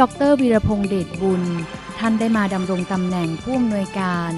ดรวีรพงษ์เดชบุญ ท่านได้มาดำรงตำแหน่งผู้อำนวยการ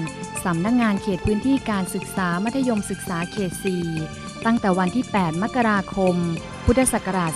สำนักงานเขตพื้นที่การศึกษามัธยมศึกษาเขต 4 ตั้งแต่วันที่ 8 มกราคม พุทธศักราช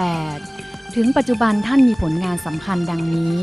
2558 ถึงปัจจุบันท่านมีผลงานสำคัญดังนี้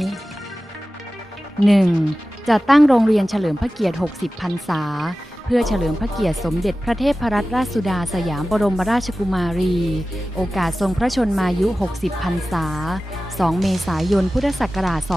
1. จัดตั้งโรงเรียนเฉลิมพระเกียรติ 60 พรรษา เพื่อเฉลิมพระเกียรติสมเด็จพระเทพรัตนราชสุดาสยามบรมราชกุมารี โอกาสทรงพระชนมายุ 60 พรรษา 2 เมษายน พุทธศักราช 2558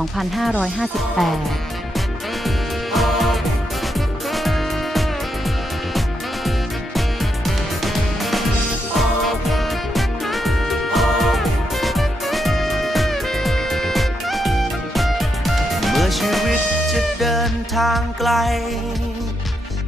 ชีวิตจะเดินทางไกล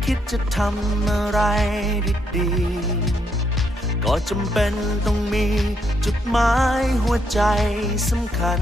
คิดจะทำอะไรดีๆ ก็จำเป็นต้องมีจุดหมายหัวใจสำคัญ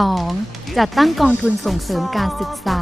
2. จัดตั้งกองทุนส่งเสริมการศึกษา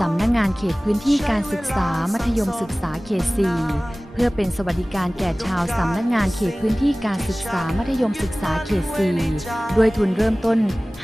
สำนักงานเขตพื้นที่การศึกษามัธยมศึกษาเขต 4 เพื่อเป็นสวัสดิการแก่ชาวสำนักงานเขตพื้นที่การศึกษามัธยมศึกษาเขต 4 ด้วยทุนเริ่มต้น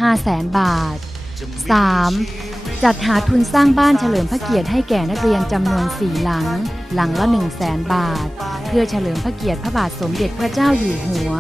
500,000 บาท 3. จัดหาทุนสร้างบ้านเฉลิมพระเกียรติให้แก่นักเรียนจำนวน 4 หลัง หลังละ 1 0 0 0 0แบาท เพื่อเฉลิมพระเกียรติพระบาทสมเด็จพระเจ้าอยู่หัว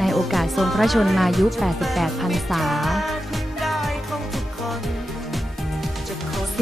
ในโอกาสทรงพระชนมายุ 88 พรรษา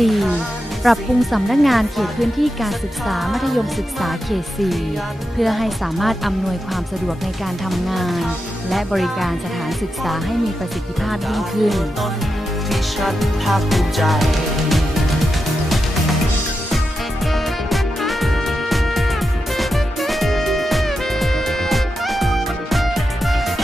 4. ปรับปรุงสำนักงานเขตพื้นที่การศึกษามัธยมศึกษาเขต 4 เพื่อให้สามารถอำนวยความสะดวกในการทำงาน และบริการสถานศึกษาให้มีประสิทธิภาพยิ่งขึ้นต้น ที่ฉันภาคภูมิใจ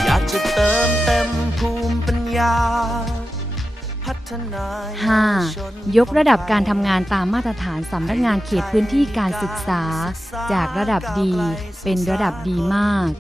อยากจะเติมเต็มภูมิปัญญาพัฒนาเยาวชน 5. ยกระดับการทำงานตามมาตรฐานสำนักงานเขตพื้นที่การศึกษา จากระดับดีเป็นระดับดีมาก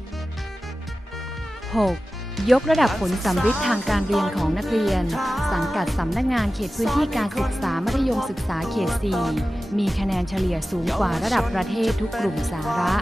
6. ยกระดับผลสำฤทธิ์ทางการเรียนของนักเรียน สังกัดสำนักงานเขตพื้นที่การศึกษามัธยมศึกษาเขต 4 มีคะแนนเฉลี่ยสูงกว่าระดับประเทศทุกกลุ่มสาระ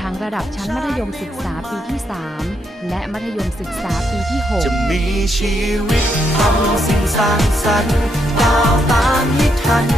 ทั้งระดับชั้นมัธยมศึกษาปีที่ 3 และมัธยมศึกษาปีที่ 6 จะมีชีวิตทำสิ่งสร้างสรรค์ก้าวตามให้ทัน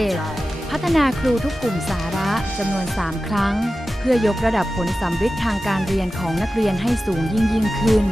7. พัฒนาครูทุกกลุ่มสาระจำนวน 3 ครั้ง เพื่อยกระดับผลสำฤทธิ์ทางการเรียนของนักเรียนให้สูงยิ่งยิ่งขึ้น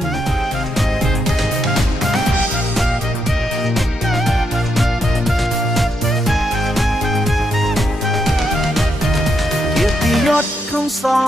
เกียรติยศของสอ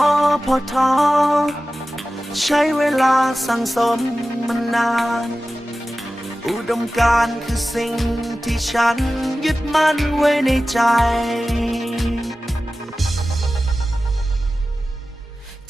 พอทอใช้เวลาสั่งสมมานาน อุดมการคือสิ่งที่ฉันยึดมั่นไว้ในใจ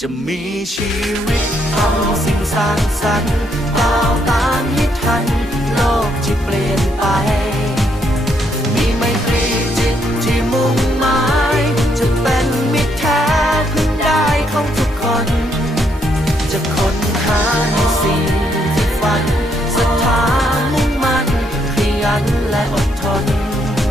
จะมีชีวิตทำสิ่งสร้างสรรค์ก้าวตามให้ทัน โลกที่เปลี่ยนไป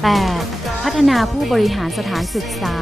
8. พัฒนาผู้บริหารสถานศึกษา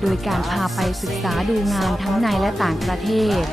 โดยการพาไปศึกษาดูงานทั้งในและต่างประเทศ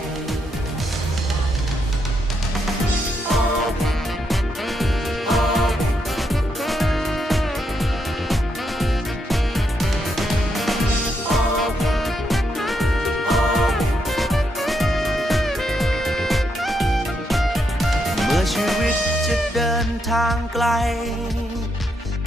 เมื่อชีวิตจะเดินทางไกล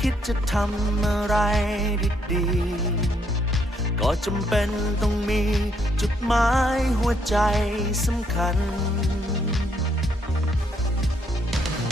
คิดจะทำอะไรดีๆ ก็จำเป็นต้องมีจุดหมายหัวใจสำคัญ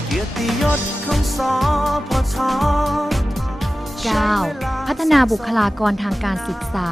เกียรติยศของสอพอทอ 9 พัฒนาบุคลากรทางการศึกษา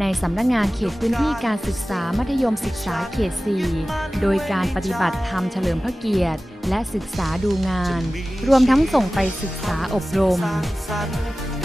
ในสำนักงานเขตพื้นที่การศึกษามัธยมศึกษาเขต 4 โดยการปฏิบัติธรรมเฉลิมพระเกียรติ และศึกษาดูงาน รวมทั้งส่งไปศึกษาอบรม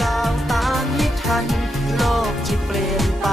ก้าวตามให้ทันโลกที่เปลี่ยนไป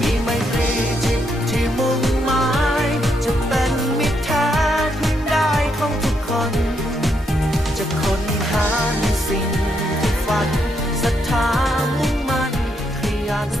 มีไมตรี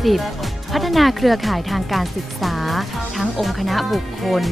60 พัฒนาเครือข่ายทางการศึกษา ทั้งองค์คณะบุคคล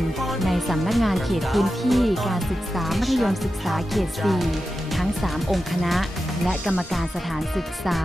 ในสำนักงานเขตพื้นที่การศึกษามัธยมศึกษาเขต 4 ทั้ง 3 องค์คณะ และกรรมการสถานศึกษา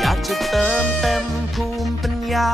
อยากจะเติมเต็มภูมิปัญญา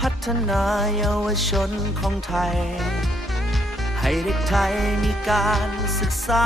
พัฒนายาวชนของไทย ให้เด็กไทยมีการศึกษา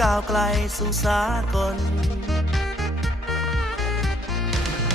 ก้าวไกลสู่สากล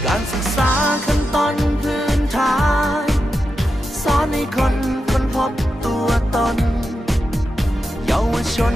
การศึกษาขั้นตอนพื้นฐานสอนให้คนค้นพบตัวตน เยาวชน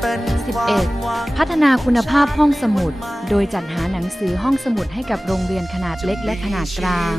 จะเป็นความหวัง11 พัฒนาคุณภาพห้องสมุด โดยจัดหาหนังสือห้องสมุดให้กับโรงเรียนขนาดเล็กและขนาดกลาง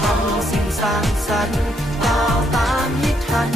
ทำสิ่งสร้างสรรค์ก้าวตามให้ทัน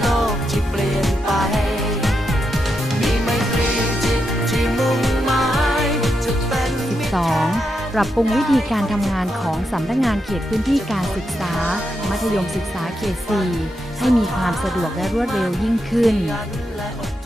โลกที่เปลี่ยนไปมีไมตรีจิตที่มุ่งหมายจะเป็นมิตรแท้12 ปรับปรุงวิธีการทำงานของสำนักงานเขตพื้นที่การศึกษา มัธยมศึกษาเขต 4 ให้มีความสะดวกและรวดเร็วยิ่งขึ้นและอด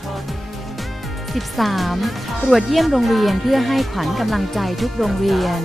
ทน 13. ตรวจเยี่ยมโรงเรียนเพื่อให้ขวัญกำลังใจทุกโรงเรียน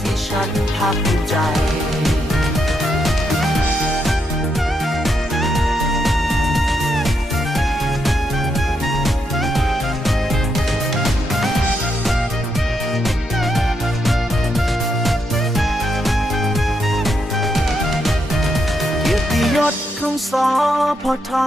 ที่ฉันภาคภูมิใจเกียรติยศของสพอทอ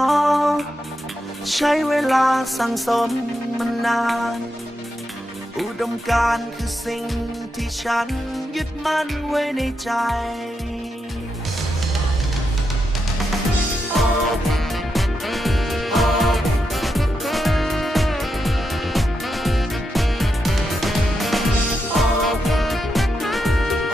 ใช้เวลาสั่งสมมานาน อุดมการคือสิ่งที่ฉันยึดมั่นไว้ในใจ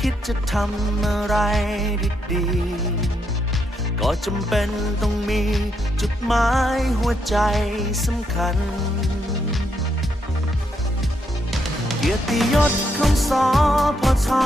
คิดจะทำอะไรดีๆ ก็จำเป็นต้องมีจุดหมายหัวใจสำคัญ เกียรติยศของสอพอทอ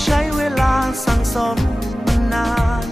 ใช้เวลาสั่งสมมานาน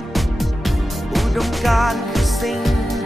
อุดมการณ์คือสิ่ง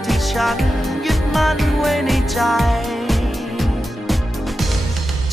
ที่ฉันยึดมั่นไว้ในใจ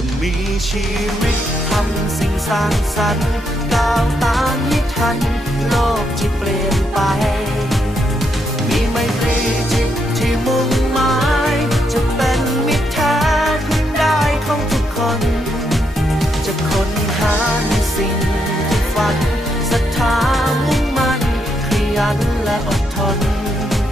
จะมีชีวิตทำสิ่งสร้างสรรค์ก้าวตามให้ทัน โลกที่เปลี่ยนไป มีไมตรีจิตที่มุ่งหมาย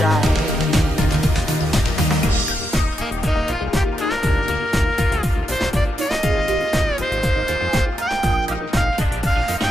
ใจ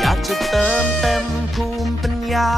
อยากจะเติมเต็มภูมิปัญญา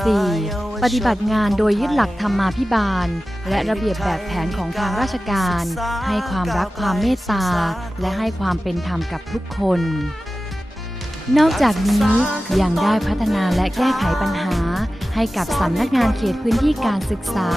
14. ปฏิบัติงานโดยยึดหลักธรรมาภิบาล และระเบียบแบบแผนของทางราชการ ให้ความรักความเมตตา และให้ความเป็นธรรมกับทุกคน นอกจากนี้ยังได้พัฒนาและแก้ไขปัญหา ให้กับสำนักงานเขตพื้นที่การศึกษา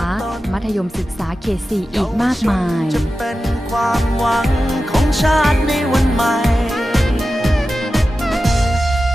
มัธยมศึกษาเขต 4 อีกมากมาย จะเป็นความหวังของชาติในวันใหม่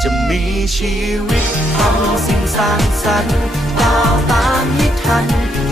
จะมีชีวิตเอาสิ่งสร้างสรรค์ก้าวตามให้ทัน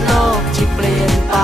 โลกที่เปลี่ยนไป